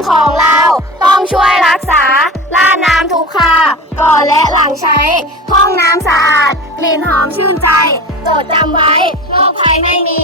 ำของเราต้องช่วยรักษาลาดน้ำทุกคราก่อนและหลังใช้ ห้องน้ำสะอาด กลิ่นหอมชื่นใจจดจำไว้โรคภัยไม่มี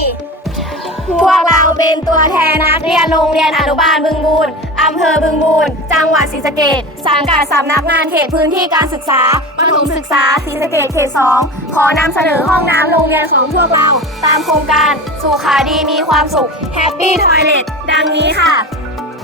พวกเราเป็นตัวแทนนักเรียนโรงเรียนอนุบาลบึงบูรอำเภอบึงบูรจังหวัดศรีสะเกษสังกัดสำนักงานเขตพื้นที่การศึกษาประถมศึกษาศรีสะเกษเขต2ขอนำเสนอห้องน้ำโรงเรียนของพวกเรา ตามโครงการสุขาดีมีความสุข Happy Toilet ดังนี้ค่ะ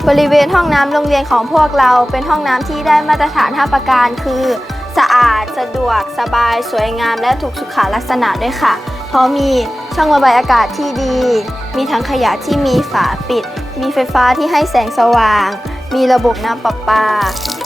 บริเวณห้องน้ำโรงเรียนของพวกเราเป็นห้องน้ำที่ได้มาตรฐาน 5 ประการ คือ สะอาด สะดวก สบาย สวยงาม และถูกสุขลักษณะด้วยค่ะ เพราะมีช่องระบายอากาศที่ดี มีถังขยะที่มีฝาปิด มีไฟฟ้าที่ให้แสงสว่าง มีระบบน้ำประปา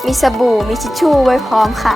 มีสบู่ มีทิชชู่ไว้พร้อมค่ะ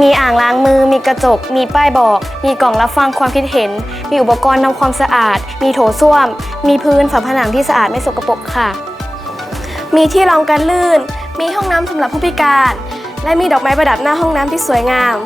มีอ่างล้างมือ มีกระจก มีป้ายบอก มีกล่องรับฟังความคิดเห็น มีอุปกรณ์ทำความสะอาด มีโถส้วม มีพื้นฝาผนังที่สะอาดไม่สกปรกค่ะ มีที่รองกันลื่น มีห้องน้ำสำหรับผู้พิการ และมีดอกไม้ประดับหน้าห้องน้ำที่สวยงาม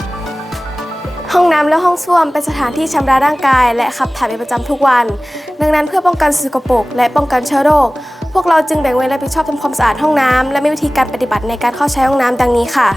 ห้องน้ำและห้องส้วมเป็นสถานที่ชำระร่างกาย และขับถ่ายเป็นประจำทุกวัน ดังนั้นเพื่อป้องกันสิ่งสกปรกและป้องกันเชื้อโรค พวกเราจึงแบ่งเวรรับผิดชอบทำความสะอาดห้องน้ำและมีวิธีการปฏิบัติในการเข้าใช้ห้องน้ำดังนี้ค่ะ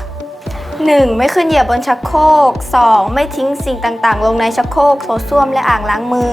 1. ไม่ขึ้นเหยียบบนชักโครก 2. ไม่ทิ้งสิ่งต่างๆ ลงในชักโครกโถส้วมและอ่างล้างมือ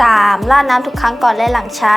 3. ราดน้ำทุกครั้งก่อนและหลังใช้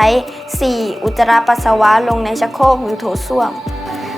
4. อุจจาระปัสสาวะลงในชักโครกหรือโถส้วม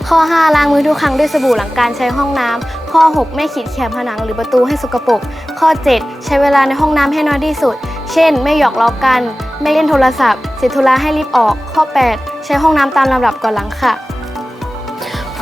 ข้อ 5 ล้างมือทุกครั้งด้วยสบู่หลังการใช้ห้องน้ำข้อ 6 ไม่ขีดเขียนผนังหรือประตูให้สกปรกข้อ 7 ใช้เวลาในห้องน้ำให้น้อยที่สุด เช่น ไม่หยอกล้อกัน ไม่เล่นโทรศัพท์ เสร็จธุระให้รีบออก ข้อ 8 ใช้ห้องน้ำตามลำดับก่อนหลังค่ะ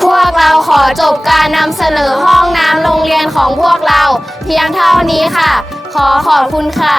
พวกเราขอจบการนำเสนอห้องน้ำโรงเรียนของพวกเรา เพียงเท่านี้ค่ะ ขอขอบคุณค่ะ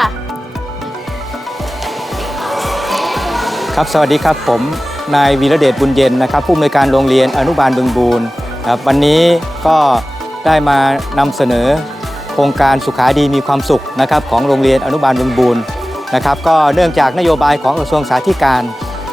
ครับสวัสดีครับผมนายวีระเดชบุญเย็นนะครับ ผู้อำนวยการโรงเรียนอนุบาลบึงบูรณ์ครับวันนี้ก็ได้มานำเสนอโครงการสุขาดีมีความสุขนะครับของโรงเรียนอนุบาลบึงบูรณ์นะครับก็เนื่องจากนโยบายของกระทรวงสาธารณการ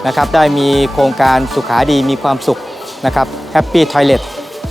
นะครับได้มีโครงการสุขาดีมีความสุขนะครับ Happy Toilet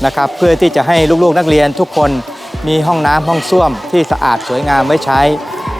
นะครับเพื่อที่จะให้ลูกๆนักเรียนทุกคนมีห้องน้ำห้องส้วมที่สะอาดสวยงามไว้ใช้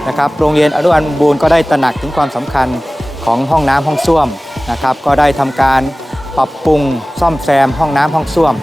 นะครับโรงเรียนอนุบาลบึงบูรณ์ก็ได้ตระหนักถึงความสำคัญ ของห้องน้ำห้องส้วมนะครับ ก็ได้ทำการปรับปรุงซ่อมแซมห้องน้ำห้องส้วม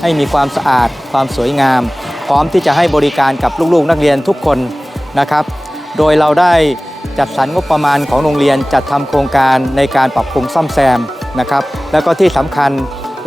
ให้มีความสะอาดความสวยงาม พร้อมที่จะให้บริการกับลูกๆนักเรียนทุกคนนะครับ โดยเราได้จัดสรรงบประมาณของโรงเรียนจัดทำโครงการในการปรับปรุงซ่อมแซมนะครับ แล้วก็ที่สำคัญ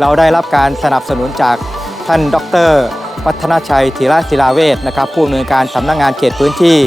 เราได้รับการสนับสนุนจากท่านดรวัฒนชัยธีระศิลาเวชนะครับผู้อำนวยการสำนักงานเขตพื้นที่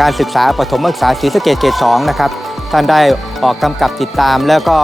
การศึกษาปฐมศึกษาศรีสะเกษเขต2นะครับ ท่านได้ออกกำกับติดตาม แล้วก็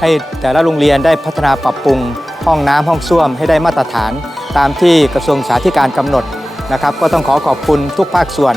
ให้แต่ละโรงเรียนได้พัฒนาปรับปรุง ห้องน้ำห้องส้วมให้ได้มาตรฐาน ตามที่กระทรวงสาธารณการกำหนดนะครับ ก็ต้องขอขอบคุณทุกภาคส่วน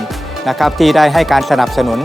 นะครับที่ได้ให้การสนับสนุน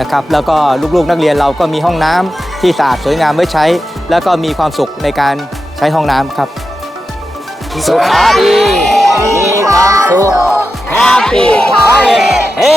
นะครับแล้วก็ลูกๆนักเรียนเราก็มีห้องน้ำที่สะอาดสวยงามไว้ใช้ แล้วก็มีความสุขในการใช้ห้องน้ำครับสุขาดีมีความสุข Happy Toilet เฮ้